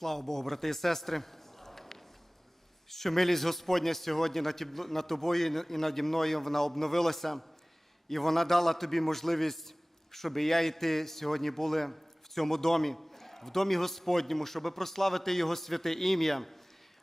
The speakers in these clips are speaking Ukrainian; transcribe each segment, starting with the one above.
Слава Богу, брати і сестри, що милість Господня сьогодні над тобою і наді мною вона обновилася, і вона дала тобі можливість, щоб я і ти сьогодні були в цьому домі, в домі Господньому, щоб прославити Його святе ім'я,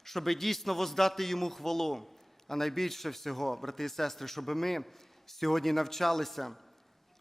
щоб дійсно воздати Йому хвалу. А найбільше всього, брати і сестри, щоб ми сьогодні навчалися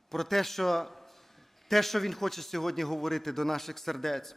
про те, що те, що Він хоче сьогодні говорити до наших сердець.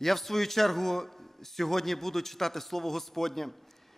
Я в свою чергу сьогодні буду читати Слово Господнє.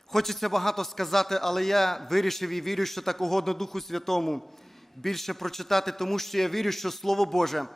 Хочеться багато сказати, але я вирішив і вірю, що так угодно Духу Святому більше прочитати, тому що я вірю, що Слово Боже,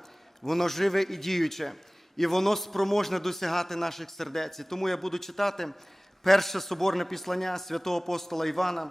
воно живе і діюче, і воно спроможне досягати наших сердець. І тому я буду читати перше соборне післання святого апостола Івана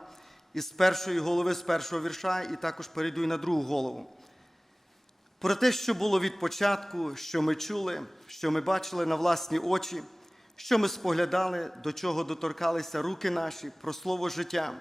із першої голови, з першого вірша, і також перейду і на другу голову. Про те, що було від початку, що ми чули, що ми бачили на власні очі, що ми споглядали, до чого доторкалися руки наші, про слово життя.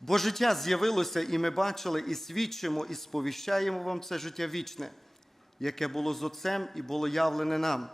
Бо життя з'явилося, і ми бачили, і свідчимо, і сповіщаємо вам це життя вічне, яке було з Отцем і було явлене нам.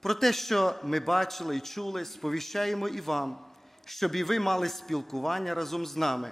Про те, що ми бачили і чули, сповіщаємо і вам, щоб і ви мали спілкування разом з нами.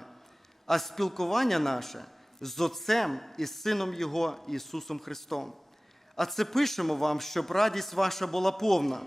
А спілкування наше з Отцем і Сином Його Ісусом Христом. А це пишемо вам, щоб радість ваша була повна.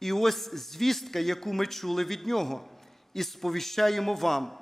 І ось звістка, яку ми чули від Нього, і сповіщаємо вам: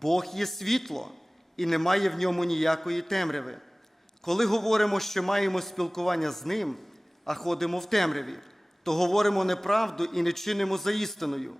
Бог є світло, і немає в ньому ніякої темряви. Коли говоримо, що маємо спілкування з Ним, а ходимо в темряві, то говоримо неправду і не чинимо за істиною.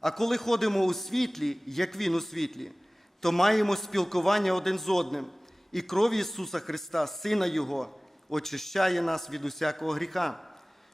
А коли ходимо у світлі, як Він у світлі, то маємо спілкування один з одним, і кров Ісуса Христа, Сина Його, очищає нас від усякого гріха.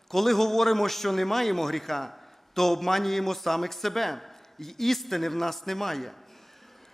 Коли говоримо, що не маємо гріха, то обманюємо самих себе, і істини в нас немає.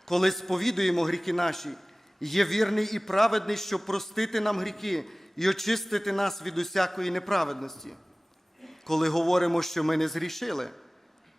Коли сповідуємо гріхи наші, є вірний і праведний, щоб простити нам гріхи і очистити нас від усякої неправедності. Коли говоримо, що ми не згрішили,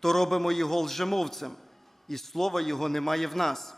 то робимо його лжемовцем, і слова Його немає в нас.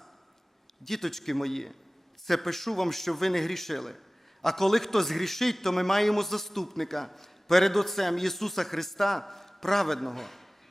Діточки мої, це пишу вам, щоб ви не грішили. А коли хто згрішить, то ми маємо заступника перед Отцем Ісуса Христа, праведного.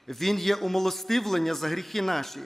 Він є умилостивлення за гріхи наші,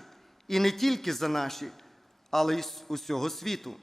і не тільки за наші, але й з усього світу.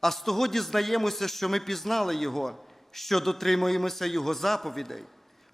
А з того дізнаємося, що ми пізнали Його, що дотримуємося Його заповідей.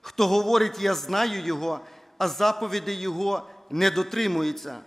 Хто говорить, я знаю Його, а заповідей Його не дотримується,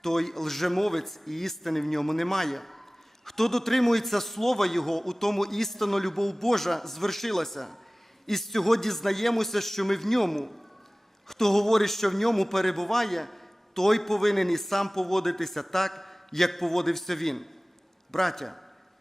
той лжемовець і істини в ньому немає. Хто дотримується слова Його, у тому істинно любов Божа звершилася, і з цього дізнаємося, що ми в ньому. Хто говорить, що в ньому перебуває, той повинен і сам поводитися так, як поводився він. Браття,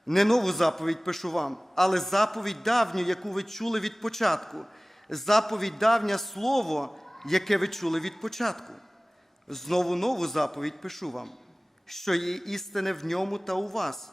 не нову заповідь пишу вам, але заповідь давню, яку ви чули від початку, заповідь давня слово, яке ви чули від початку. Знову нову заповідь пишу вам, що є істине в ньому та у вас,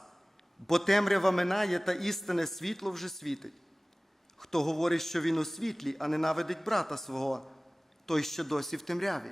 бо темрява минає та істинне світло вже світить. Хто говорить, що він у світлі, а ненавидить брата свого, той ще досі в темряві.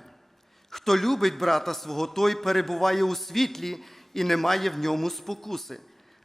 Хто любить брата свого, той перебуває у світлі і не має в ньому спокуси.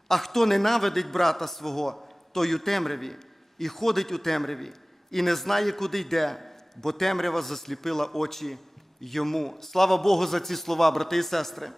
А хто ненавидить брата свого, той у темряві, і ходить у темряві, і не знає, куди йде, бо темрява засліпила очі йому. Слава Богу за ці слова, брати і сестри.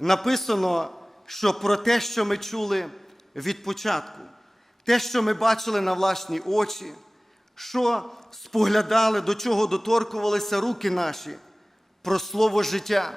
Написано, що про те, що ми чули від початку, те, що ми бачили на власні очі, що споглядали, до чого доторкувалися руки наші, про слово життя.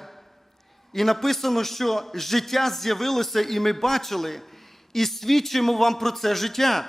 І написано, що життя з'явилося, і ми бачили, і свідчимо вам про це життя.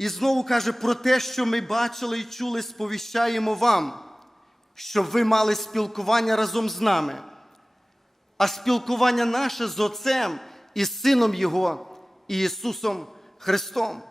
І знову каже, про те, що ми бачили і чули, сповіщаємо вам, щоб ви мали спілкування разом з нами. А спілкування наше з Отцем і з Сином Його, і Ісусом Христом.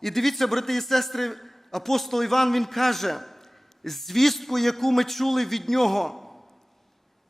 І дивіться, брати і сестри, апостол Іван Він каже, звістку, яку ми чули від Нього,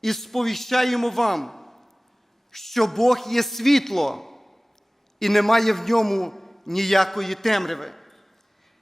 і сповіщаємо вам, що Бог є світло, і немає в ньому ніякої темряви.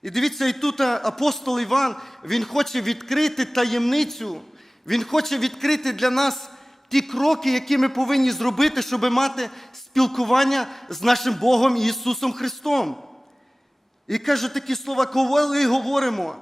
І дивіться, і тут апостол Іван, він хоче відкрити таємницю, він хоче відкрити для нас ті кроки, які ми повинні зробити, щоб мати спілкування з нашим Богом Ісусом Христом. І каже такі слова, коли говоримо,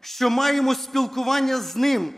що маємо спілкування з ним,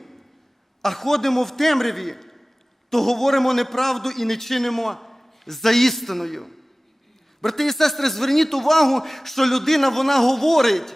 а ходимо в темряві, то говоримо неправду і не чинимо за істиною. Брати і сестри, зверніть увагу, що людина вона говорить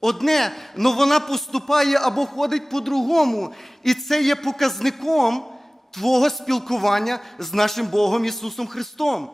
одне, але вона поступає або ходить по-другому. І це є показником твого спілкування з нашим Богом Ісусом Христом.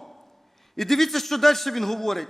І дивіться, що далі Він говорить.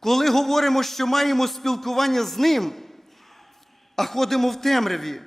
Коли говоримо, що маємо спілкування з Ним, а ходимо в темряві,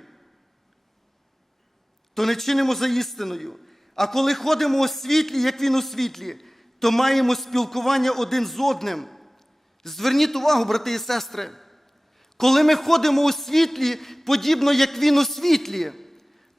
то не чинимо за істиною. А коли ходимо у світлі, як він у світлі, то маємо спілкування один з одним. Зверніть увагу, брати і сестри, коли ми ходимо у світлі, подібно як він у світлі,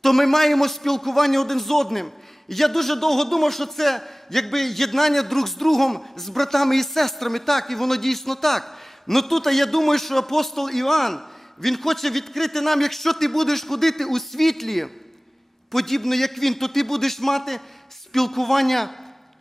то ми маємо спілкування один з одним. Я дуже довго думав, що це якби єднання друг з другом, з братами і сестрами, так, і воно дійсно так. Ну тут я думаю, що апостол Іоанн, він хоче відкрити нам, якщо ти будеш ходити у світлі, подібно як Він, то ти будеш мати спілкування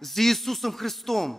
з Ісусом Христом.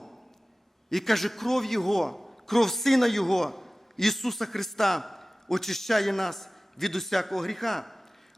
І каже, кров Його, кров Сина Його, Ісуса Христа, очищає нас від усякого гріха.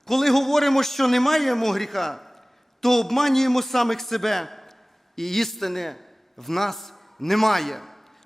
Коли говоримо, що не маємо гріха, то обманюємо самих себе, і істини в нас немає.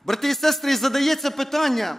Брати і сестри, задається питання,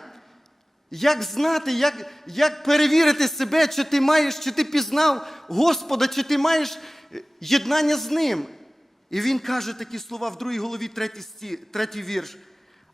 як знати, як, як перевірити себе, чи ти маєш, чи ти пізнав Господа, чи ти маєш е, єднання з Ним? І він каже такі слова в другій голові, третій, третій вірш.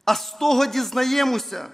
А з того дізнаємося,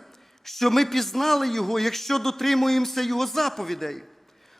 що ми пізнали Його, якщо дотримуємося Його заповідей.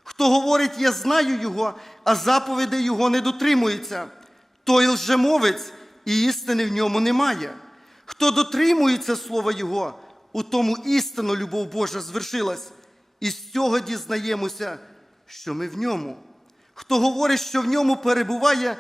Хто говорить, я знаю Його, а заповідей Його не дотримується, той лжемовець, і істини в ньому немає. Хто дотримується слова Його, у тому істинно любов Божа звершилась, і з цього дізнаємося, що ми в ньому. Хто говорить, що в ньому перебуває,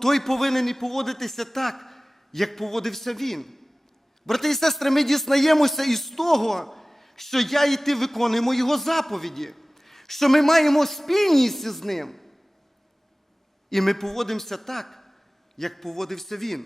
той повинен і поводитися так, як поводився він. Брати і сестри, ми дізнаємося із того, що я і ти виконуємо Його заповіді, що ми маємо спільність з ним. І ми поводимося так, як поводився він.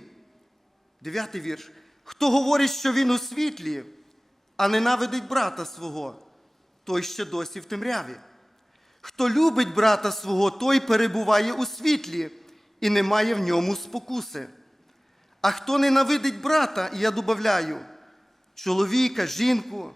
Дев'ятий вірш. Хто говорить, що він у світлі, а ненавидить брата свого, той ще досі в темряві. Хто любить брата свого, той перебуває у світлі і не має в ньому спокуси. А хто ненавидить брата, і я додаю, чоловіка, жінку,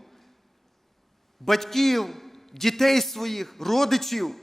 батьків, дітей своїх, родичів,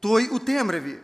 той у темряві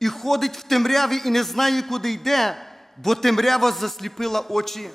і ходить в темряві і не знає, куди йде, бо темрява засліпила очі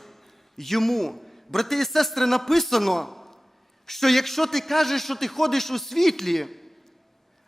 йому. Брати і сестри, написано, що якщо ти кажеш, що ти ходиш у світлі,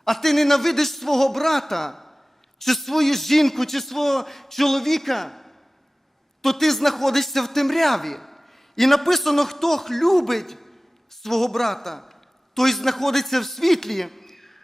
а ти ненавидиш свого брата, чи свою жінку, чи свого чоловіка, то ти знаходишся в темряві. І написано, хто любить свого брата, той знаходиться в світлі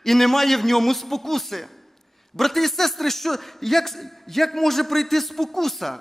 і не має в ньому спокуси. Брати і сестри, що, як як може прийти спокуса?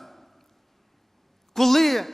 Коли,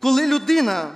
Коли людина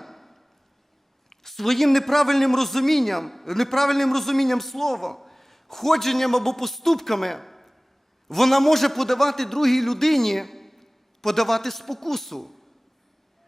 своїм неправильним розумінням, неправильним розумінням слова, ходженням або поступками, вона може подавати другій людині, подавати спокусу,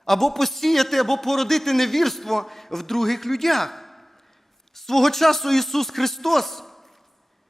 або посіяти, або породити невірство в других людях. Свого часу Ісус Христос,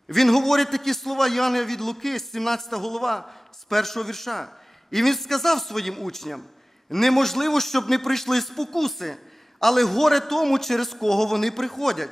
Він говорить такі слова Яна від Луки, 17 голова, з першого вірша. І Він сказав своїм учням: неможливо, щоб не прийшли спокуси, але горе тому, через кого вони приходять.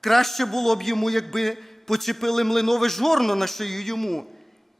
Краще було б йому, якби почепили млинове жорно на шию йому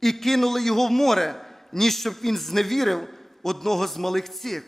і кинули його в море, ніж щоб він зневірив одного з малих цих.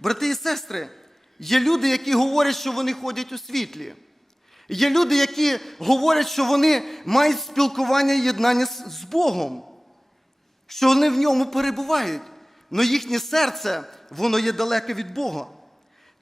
Брати і сестри, є люди, які говорять, що вони ходять у світлі. Є люди, які говорять, що вони мають спілкування і єднання з Богом, що вони в ньому перебувають, але їхнє серце, воно є далеке від Бога.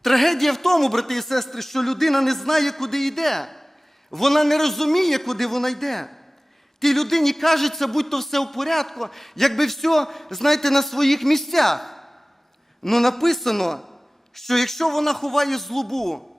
Трагедія в тому, брати і сестри, що людина не знає, куди йде. Вона не розуміє, куди вона йде. Тій людині кажеться, будь то все в порядку, якби все, знаєте, на своїх місцях. Ну написано, що якщо вона ховає злобу,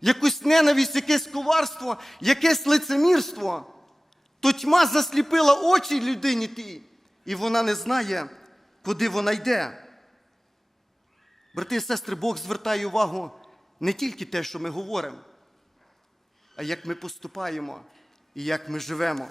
якусь ненависть, якесь коварство, якесь лицемірство, то тьма засліпила очі людині тій, і вона не знає, куди вона йде. Брати і сестри, Бог звертає увагу не тільки те, що ми говоримо, а як ми поступаємо і як ми живемо.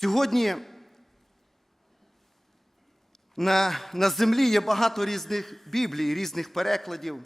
Сьогодні на, на землі є багато різних біблій, різних перекладів,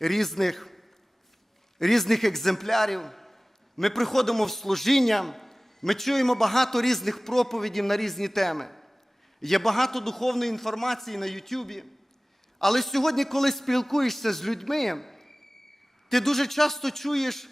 різних, різних екземплярів. Ми приходимо в служіння, ми чуємо багато різних проповідей на різні теми. Є багато духовної інформації на Ютубі. Але сьогодні, коли спілкуєшся з людьми, ти дуже часто чуєш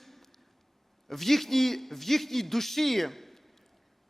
в їхній, в їхній душі,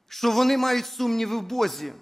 що вони мають сумніви в Бозі.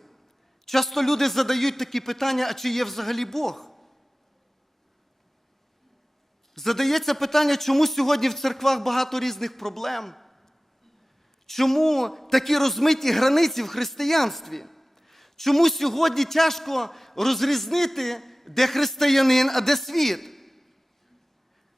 Часто люди задають такі питання, а чи є взагалі Бог? Задається питання, чому сьогодні в церквах багато різних проблем? Чому такі розмиті границі в християнстві? Чому сьогодні тяжко розрізнити, де християнин, а де світ?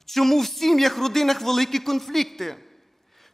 Чому в сім'ях, родинах великі конфлікти?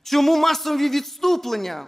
Чому масові відступлення?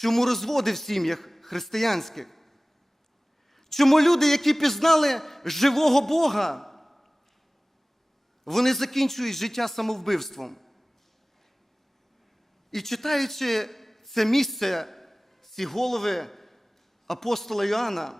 Чому розводи в сім'ях християнських? Чому люди, які пізнали живого Бога, вони закінчують життя самовбивством? І читаючи це місце, ці голови апостола Йоанна,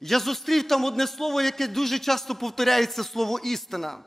я зустрів там одне слово, яке дуже часто повторяється слово істина.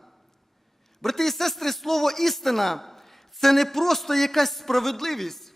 Брати і сестри, слово істина це не просто якась справедливість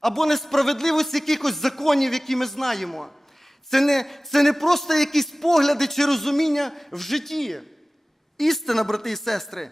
або несправедливість якихось законів, які ми знаємо. Це не, це не просто якісь погляди чи розуміння в житті. Істина, брати і сестри,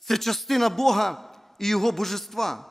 це частина Бога і Його божества.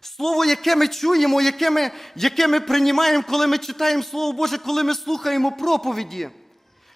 Слово, яке ми чуємо, яке ми, яке ми приймаємо, коли ми читаємо Слово Боже, коли ми слухаємо проповіді,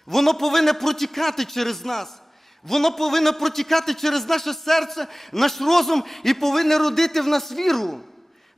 воно повинно протікати через нас. Воно повинно протікати через наше серце, наш розум і повинно родити в нас віру.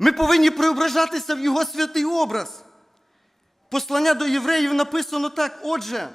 Ми повинні преображатися в Його святий образ. Послання до євреїв написано так: отже,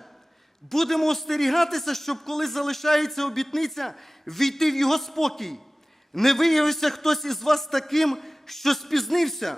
будемо остерігатися, щоб коли залишається обітниця, війти в його спокій. Не виявився хтось із вас таким, що спізнився,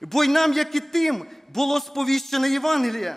бо й нам, як і тим, було сповіщене Євангеліє,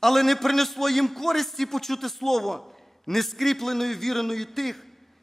але не принесло їм користі почути слово, не скріпленою віреною тих,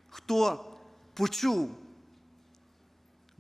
хто почув.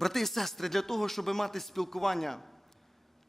Брати і сестри, для того, щоб мати спілкування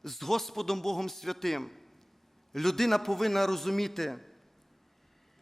з Господом Богом Святим, людина повинна розуміти,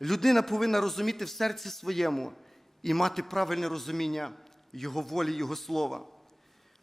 людина повинна розуміти в серці своєму і мати правильне розуміння Його волі, Його слова.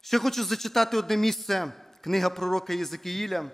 Ще хочу зачитати одне місце, книга пророка Єзекіїля,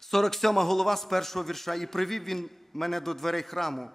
47 голова з першого вірша, і привів він мене до дверей храму.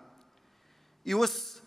І ось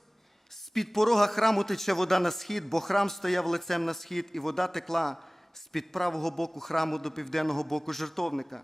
з-під порога храму тече вода на схід, бо храм стояв лицем на схід, і вода текла з-під правого боку храму до південного боку жертовника.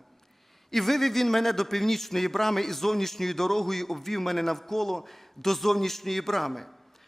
І вивів він мене до північної брами і зовнішньою дорогою обвів мене навколо до зовнішньої брами,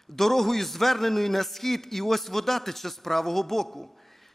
дорогою зверненою на схід, і ось вода тече з правого боку.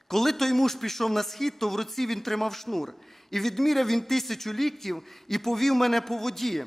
Коли той муж пішов на схід, то в руці він тримав шнур, і відміряв він тисячу ліктів і повів мене по воді.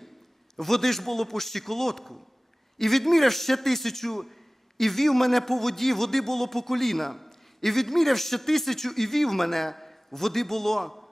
Води ж було по щиколотку. І відміряв ще тисячу, і вів мене по воді, води було по коліна. І відміряв ще тисячу, і вів мене, води було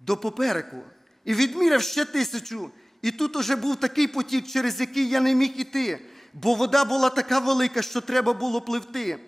до попереку. І відміряв ще тисячу, і тут уже був такий потік, через який я не міг іти, бо вода була така велика, що треба було пливти,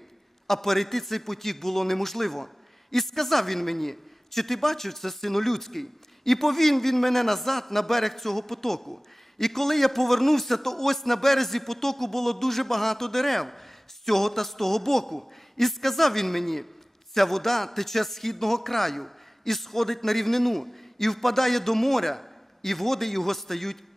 а перейти цей потік було неможливо. І сказав він мені: чи ти бачив це, сину людський? І повів він мене назад на берег цього потоку. І коли я повернувся, то ось на березі потоку було дуже багато дерев з цього та з того боку. І сказав він мені: ця вода тече з східного краю і сходить на рівнину, і впадає до моря, і води його стають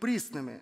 прісними.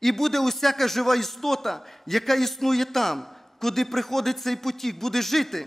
І буде усяка жива істота, яка існує там, куди приходить цей потік, буде жити,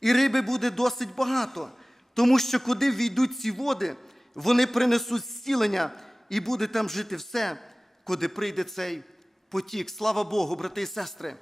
і риби буде досить багато, тому що куди війдуть ці води, вони принесуть зцілення, і буде там жити все, куди прийде цей потік. Слава Богу, брати і сестри.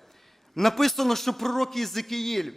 Написано, що пророк Єзекіїль,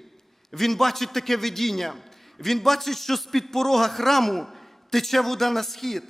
він бачить таке видіння. Він бачить, що з-під порога храму тече вода на схід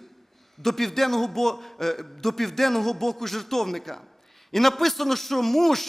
до південного, бо, е, до південного боку жертовника. І написано, що муж,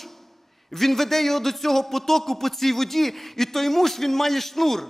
він веде його до цього потоку по цій воді, і той муж він має шнур.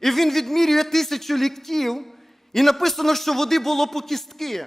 І він відмірює тисячу ліктів, і написано, що води було по кістки.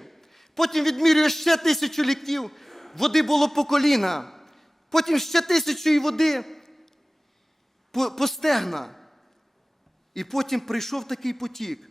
Потім відмірює ще тисячу ліктів, води було по коліна. Потім ще тисячу і води по, по стегна. І потім прийшов такий потік,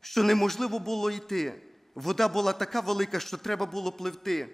що неможливо було йти. Вода була така велика, що треба було пливти.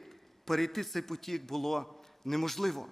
Перейти цей потік було неможливо.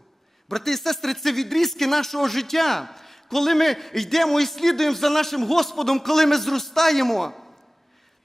Брати і сестри, це відрізки нашого життя. Коли ми йдемо і слідуємо за нашим Господом, коли ми зростаємо,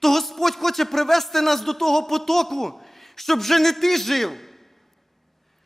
то Господь хоче привести нас до того потоку, щоб вже не ти жив,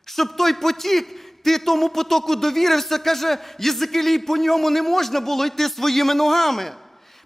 щоб той потік, ти тому потоку довірився, каже Єзекилій, по ньому не можна було йти своїми ногами.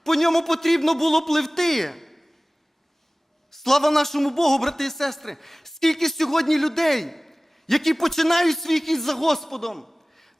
По ньому потрібно було пливти. Слава нашому Богу, брати і сестри! Скільки сьогодні людей, які починають свій хід за Господом.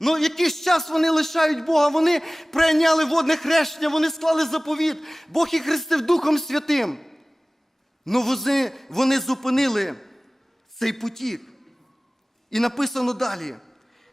Ну, якийсь час вони лишають Бога, вони прийняли водне хрещення, вони склали заповіт, Бог їх хрестив Духом Святим. Ну вони, вони зупинили цей потік. І написано далі.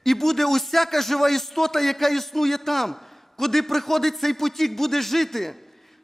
І буде усяка жива істота, яка існує там, куди приходить цей потік, буде жити.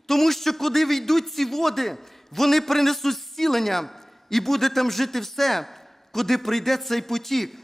Тому що куди війдуть ці води, вони принесуть зцілення, і буде там жити все, куди прийде цей потік.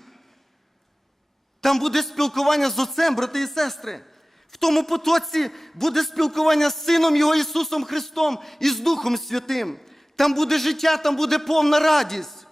Там буде спілкування з Отцем, брати і сестри. В тому потоці буде спілкування з Сином Його Ісусом Христом і з Духом Святим. Там буде життя, там буде повна радість.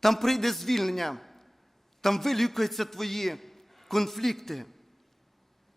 Там прийде звільнення, там вилікуються твої конфлікти.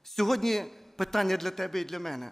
Сьогодні питання для тебе і для мене.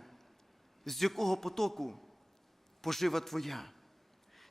З якого потоку пожива твоя?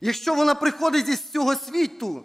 Якщо вона приходить із цього світу,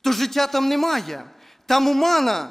то життя там немає. Там умана.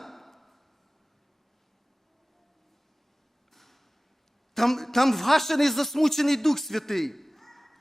Там, там вгашений засмучений Дух Святий.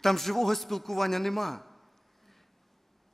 Там живого спілкування нема.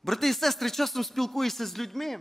Брати і сестри, часом спілкуєшся з людьми,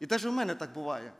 і навіть у мене так буває.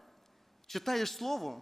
Читаєш слово,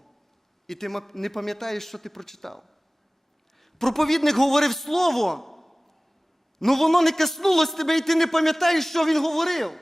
і ти не пам'ятаєш, що ти прочитав. Проповідник говорив слово, але воно не коснулось тебе, і ти не пам'ятаєш, що він говорив.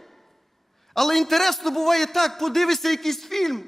Але інтересно буває так, подивишся якийсь фільм,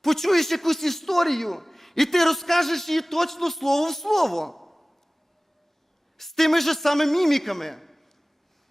почуєш якусь історію, і ти розкажеш її точно слово в слово. З тими ж самими міміками.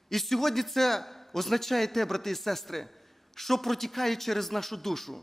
І сьогодні це означає те, брати і сестри, що протікає через нашу душу,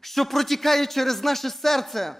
що протікає через наше серце,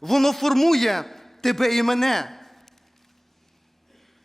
воно формує тебе і мене.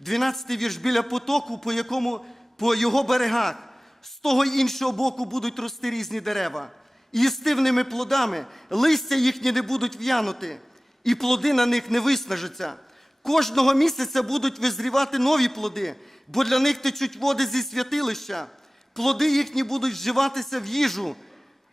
12-й вірш біля потоку, по якому по його берегах, з того іншого боку будуть рости різні дерева, і їстивними плодами листя їхні не будуть в'янути, і плоди на них не виснажаться. Кожного місяця будуть визрівати нові плоди, бо для них течуть води зі святилища. Плоди їхні будуть вживатися в їжу,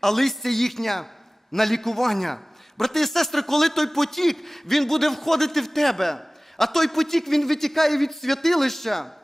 а листя їхня на лікування. Брати і сестри, коли той потік, він буде входити в тебе, а той потік він витікає від святилища,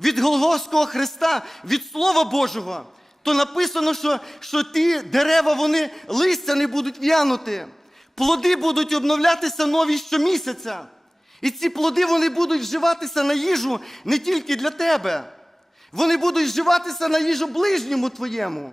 від Голгофського Христа, від Слова Божого, то написано, що, що ті дерева, вони листя не будуть в'янути, плоди будуть обновлятися нові щомісяця. І ці плоди вони будуть вживатися на їжу не тільки для тебе. Вони будуть вживатися на їжу ближньому твоєму.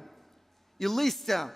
І листя,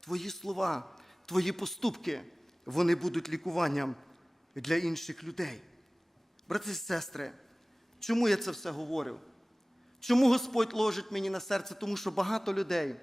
твої слова, твої поступки, вони будуть лікуванням для інших людей. Брати і сестри, чому я це все говорю? Чому Господь ложить мені на серце? Тому що багато людей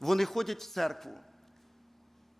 вони ходять в церкву,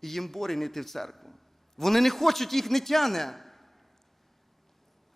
і їм борень йти в церкву. Вони не хочуть, їх не тяне.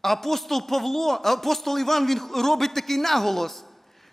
Апостол Павло, апостол Іван, він робить такий наголос,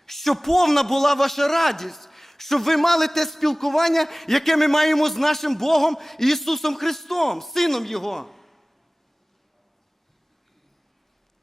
що повна була ваша радість, щоб ви мали те спілкування, яке ми маємо з нашим Богом Ісусом Христом, Сином Його.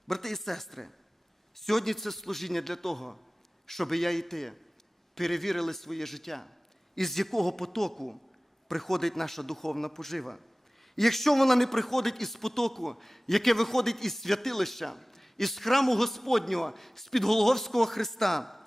Брати і сестри, сьогодні це служіння для того, щоб я і ти перевірили своє життя, із якого потоку приходить наша духовна пожива. І якщо вона не приходить із потоку, яке виходить із святилища, із храму Господнього, з-під Голговського Христа,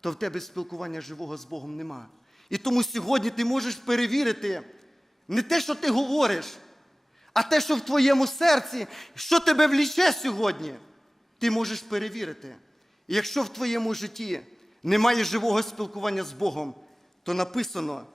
то в тебе спілкування живого з Богом нема. І тому сьогодні ти можеш перевірити не те, що ти говориш, а те, що в твоєму серці, що тебе вліче сьогодні, ти можеш перевірити. І якщо в твоєму житті немає живого спілкування з Богом, то написано,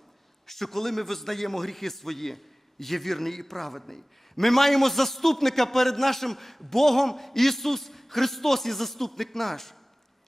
що коли ми визнаємо гріхи свої, є вірний і праведний. Ми маємо заступника перед нашим Богом Ісус Христос і заступник наш.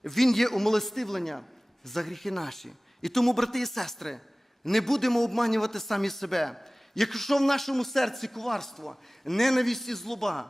Він є умилостивлення за гріхи наші. І тому, брати і сестри, не будемо обманювати самі себе. Якщо в нашому серці коварство, ненависть і злоба,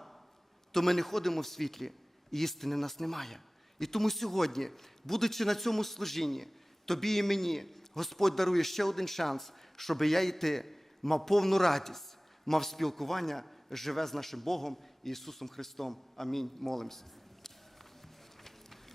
то ми не ходимо в світлі, істини в нас немає. І тому сьогодні, будучи на цьому служінні, тобі і мені Господь дарує ще один шанс, щоб я і ти мав повну радість, мав спілкування живе з нашим Богом Ісусом Христом. Амінь. Молимося.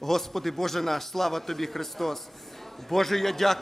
Господи Боже наш, слава Тобі, Христос. Боже, я дякую.